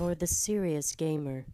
for the serious gamer.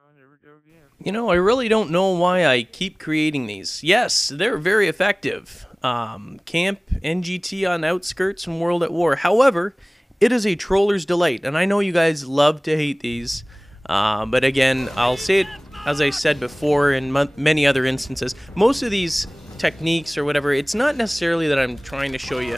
Oh, here we go again. You know, I really don't know why I keep creating these. Yes, they're very effective. Um, Camp NGT on Outskirts and World at War. However, it is a troller's delight, and I know you guys love to hate these. Uh, but again, I'll say it as I said before in mon- many other instances. Most of these techniques or whatever, it's not necessarily that I'm trying to show you,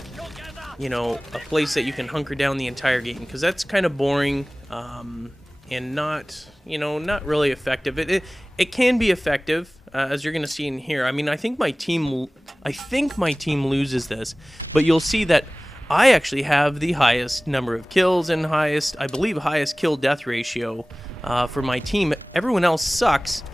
you know, a place that you can hunker down the entire game because that's kind of boring um, and not, you know, not really effective. It it, it can be effective uh, as you're going to see in here. I mean, I think my team, I think my team loses this, but you'll see that. I actually have the highest number of kills and highest, I believe, highest kill death ratio uh, for my team. Everyone else sucks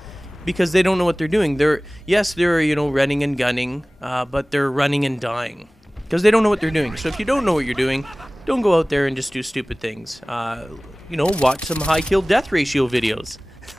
because they don't know what they're doing. They're yes, they're you know running and gunning, uh, but they're running and dying because they don't know what they're doing. So if you don't know what you're doing, don't go out there and just do stupid things. Uh, you know, watch some high kill death ratio videos.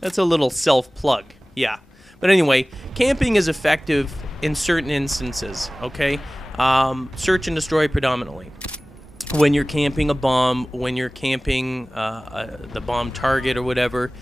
That's a little self plug. Yeah. But anyway, camping is effective in certain instances. Okay, um, search and destroy predominantly when you're camping a bomb, when you're camping uh, uh, the bomb target or whatever,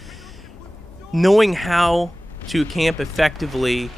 knowing how to camp effectively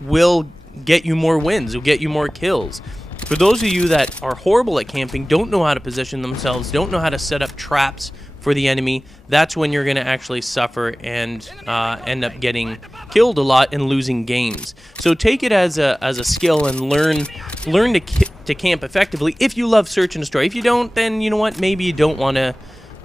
will get you more wins, will get you more kills. For those of you that are horrible at camping, don't know how to position themselves, don't know how to set up traps for the enemy, that's when you're going to actually suffer and uh, end up getting killed a lot and losing games. So take it as a, as a skill and learn learn to to camp effectively if you love search and destroy. If you don't, then you know what? Maybe you don't want to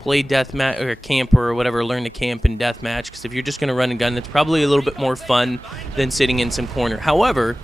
play deathmatch or camper or whatever. Learn to camp in deathmatch because if you're just going to run and gun, it's probably a little bit more fun than sitting in some corner. However,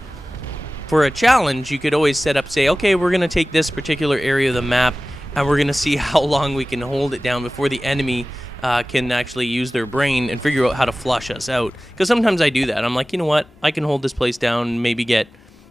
for a challenge, you could always set up, say, okay, we're going to take this particular area of the map and we're going to see how long we can hold it down before the enemy uh, can actually use their brain and figure out how to flush us out. Because sometimes I do that. I'm like, you know what? I can hold this place down, maybe get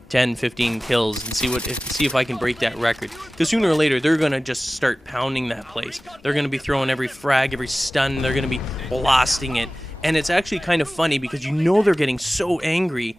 10, 15 kills and see what if, see if I can break that record. Because sooner or later, they're going to just start pounding that place. They're going to be throwing every frag, every stun. They're going to be blasting it. And it's actually kind of funny because you know they're getting so angry.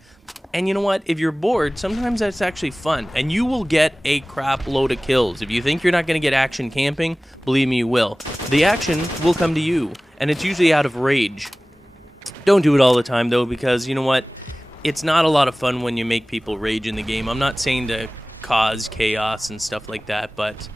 And you know what? If you're bored, sometimes that's actually fun. And you will get a crap load of kills. If you think you're not going to get action camping, believe me, you will. The action will come to you. And it's usually out of rage. Don't do it all the time, though, because you know what? It's not a lot of fun when you make people rage in the game. I'm not saying to cause chaos and stuff like that, but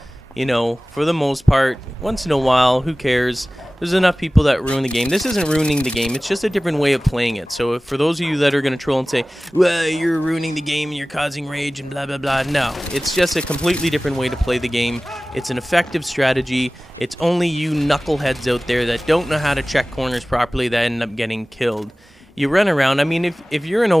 you know, for the most part, once in a while, who cares? There's enough people that ruin the game. This isn't ruining the game. It's just a different way of playing it. So for those of you that are going to troll and say, well, you're ruining the game and you're causing rage and blah, blah, blah. No, it's just a completely different way to play the game. It's an effective strategy. It's only you knuckleheads out there that don't know how to check corners properly that end up getting killed. You run around. I mean, if, if you're in a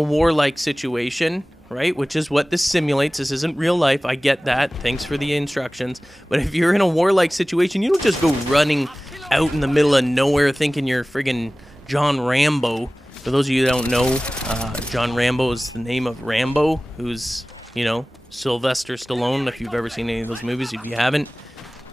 warlike situation, right? Which is what this simulates. This isn't real life. I get that. Thanks for the instructions. But if you're in a warlike situation, you don't just go running out in the middle of nowhere thinking you're friggin' John Rambo. For those of you that don't know, uh, John Rambo is the name of Rambo, who's, you know, Sylvester Stallone, if you've ever seen any of those movies. If you haven't,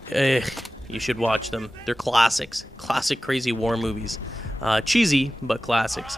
eh, you should watch them. They're classics. Classic crazy war movies. Uh, cheesy, but classics.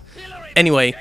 Anyway,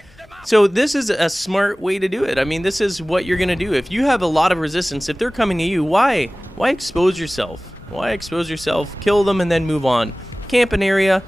so this is a smart way to do it. I mean, this is what you're going to do. If you have a lot of resistance, if they're coming to you, why? Why expose yourself? Why expose yourself? Kill them and then move on. Camp an area,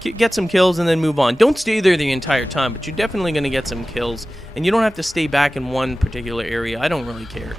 get some kills and then move on. Don't stay there the entire time, but you're definitely going to get some kills. And you don't have to stay back in one particular area. I don't really care.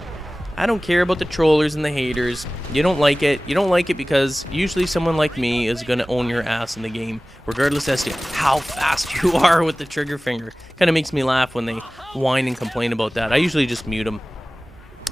I don't care about the trollers and the haters. You don't like it. You don't like it because usually someone like me is going to own your ass in the game, regardless as to how fast you are with the trigger finger. Kind of makes me laugh when they whine and complain about that. I usually just mute them.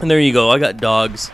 And there you go. I got dogs.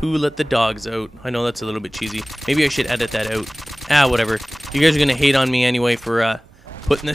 Who let the dogs out? I know that's a little bit cheesy. Maybe I should edit that out. Ah, whatever. You guys are going to hate on me anyway for uh, putting,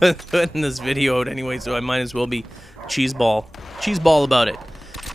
putting this video out anyway, so I might as well be cheeseball. Cheeseball about it.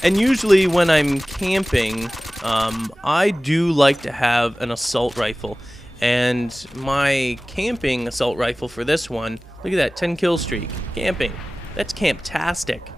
And usually when I'm camping, um, I do like to have an assault rifle. And my camping assault rifle for this one, look at that, 10 kill streak. Camping. That's camptastic.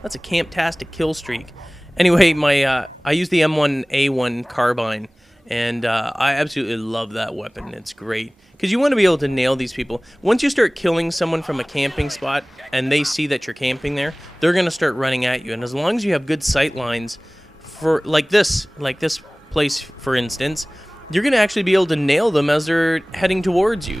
That's a camptastic kill streak. Anyway, my uh, I use the M1A1 carbine, and uh, I absolutely love that weapon. It's great because you want to be able to nail these people. Once you start killing someone from a camping spot and they see that you're camping there, they're going to start running at you. And as long as you have good sight lines for like this, like this place, for instance, you're going to actually be able to nail them as they're heading towards you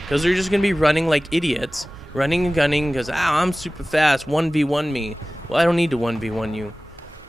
because they're just going to be running like idiots, running and gunning because, ah, I'm super fast, 1v1 me. Well, I don't need to 1v1 you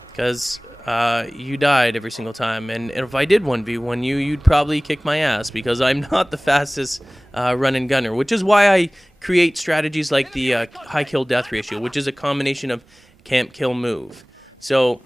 because uh, you died every single time. And, if I did 1v1 you, you'd probably kick my ass because I'm not the fastest uh, run and gunner, which is why I create strategies like the uh, high kill death ratio, which is a combination of camp, kill, move. So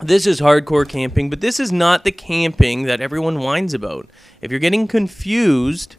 this is hardcore camping, but this is not the camping that everyone whines about. If you're getting confused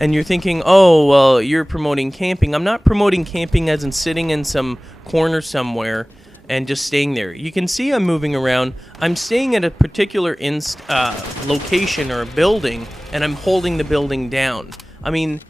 and you're thinking, oh, well, you're promoting camping, I'm not promoting camping as in sitting in some corner somewhere and just staying there. You can see I'm moving around. I'm staying at a particular inst- uh, location or a building, and I'm holding the building down. I mean,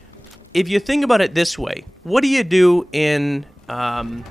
if you think about it this way, what do you do in, um,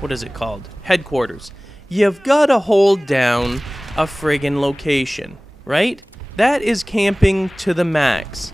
what is it called? Headquarters. You've got to hold down a friggin' location, right? That is camping to the max.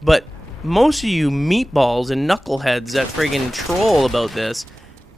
But most of you meatballs and knuckleheads that friggin' troll about this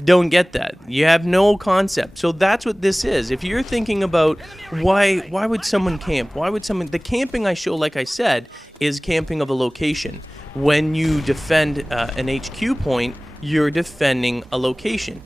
don't get that. You have no concept. So that's what this is. If you're thinking about why why would someone camp? Why would someone the camping I show like I said is camping of a location. When you defend uh, an HQ point, you're defending a location.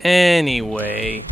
Anyway,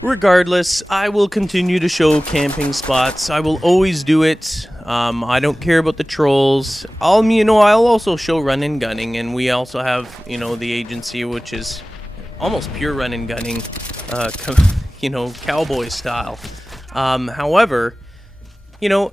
regardless, I will continue to show camping spots. I will always do it. Um, I don't care about the trolls. I'll, you know, I'll also show run and gunning, and we also have, you know, the agency, which is almost pure run and gunning, uh, you know, cowboy style. Um, however, you know,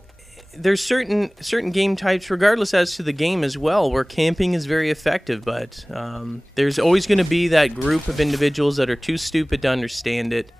there's certain certain game types, regardless as to the game as well, where camping is very effective. But um, there's always going to be that group of individuals that are too stupid to understand it.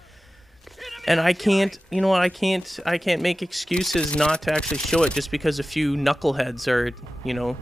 And I can't, you know what? I can't, I can't make excuses not to actually show it just because a few knuckleheads are, you know,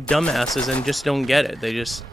dumbasses and just don't get it. They just,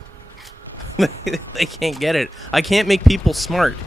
they can't get it. I can't make people smart.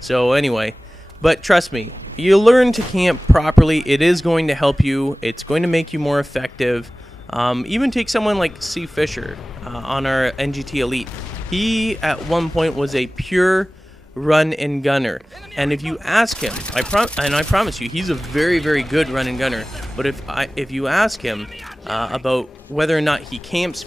So anyway, but trust me, you learn to camp properly. It is going to help you. It's going to make you more effective. Um, even take someone like C. Fisher uh, on our NGT Elite. He at one point was a pure run and gunner. And if you ask him, I prom and I promise you, he's a very, very good run and gunner. But if I if you ask him uh, about whether or not he camps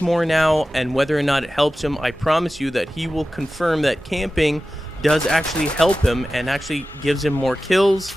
more now and whether or not it helps him, I promise you that he will confirm that camping does actually help him and actually gives him more kills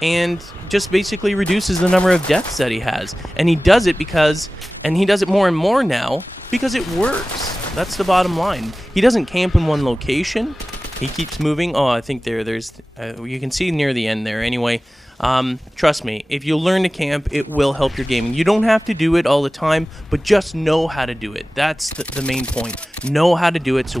and just basically reduces the number of deaths that he has. And he does it because, and he does it more and more now because it works. That's the bottom line. He doesn't camp in one location. He keeps moving. Oh, I think there, there's, uh, you can see near the end there. Anyway, um, trust me, if you learn to camp, it will help your gaming. You don't have to do it all the time, but just know how to do it. That's the, the main point. Know how to do it so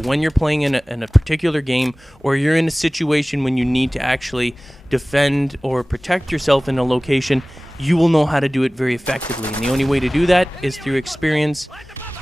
when you're playing in a, in a particular game or you're in a situation when you need to actually defend or protect yourself in a location, you will know how to do it very effectively. And the only way to do that is through experience,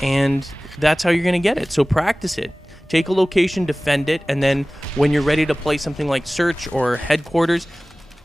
and that's how you're going to get it. So practice it. Take a location, defend it, and then when you're ready to play something like Search or Headquarters,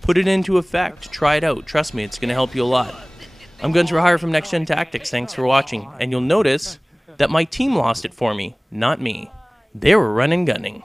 put it into effect. Try it out. Trust me, it's going to help you a lot. I'm Guns for Hire from Next Gen Tactics. Thanks for watching. And you'll notice that my team lost it for me, not me. They were running gunning.